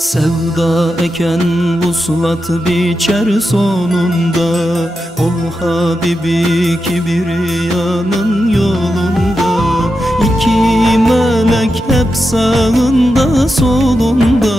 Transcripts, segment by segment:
Sevda eken vuslat biçer sonunda. Ol Habibi kibriyanın yolunda. İki melek hep sağında solunda.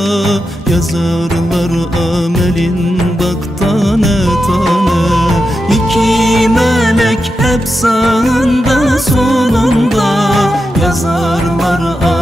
Yazarlar amelin bak tane tane. İki melek hep sağında solunda. Yazarlar amelin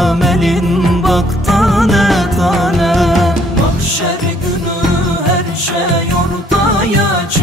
your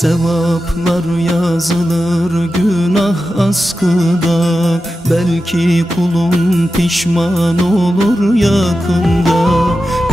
Sevaplar yazılır günah askıda. Belki kulun pişman olur yakında.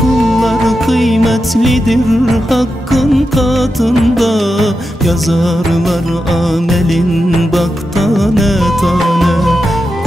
Kullar kıymetlidir hakkın katında. Yazarlar amelin bak tane tane.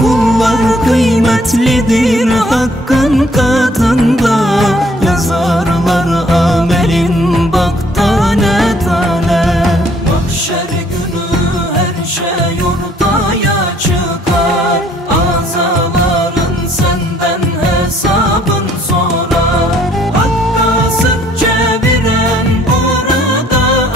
Kullar kıymetlidir hakkın katında. Yazarlar amelin bak her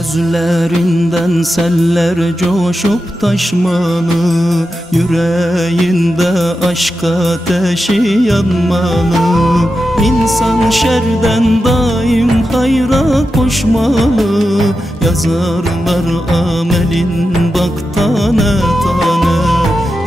Gözlerinden seller coşup taşmalı Yüreğinde aşk ateşi yanmalı İnsan şerden daim hayra koşmalı Yazarlar amelin bak tane tane.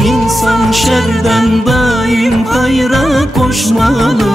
İnsan şerden daim hayra koşmalı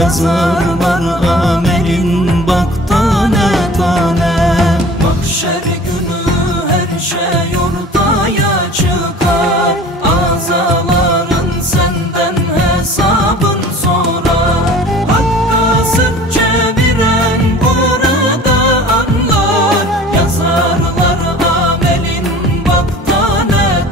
Yazarlar amelin bak tane tane Mahşer günü her şey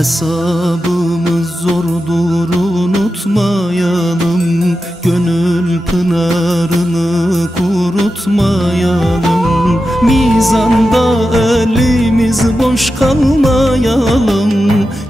Hesabımız zordur unutmayalım. Gönül pınarını kurutmayalım. Mizanda elimiz boş kalmayalım.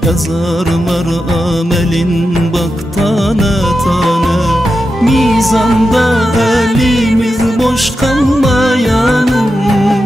Yazarlar amelin bak tane tane. Mizanda elimiz boş kalmayalım.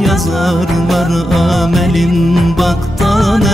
Yazarlar amelin bak tane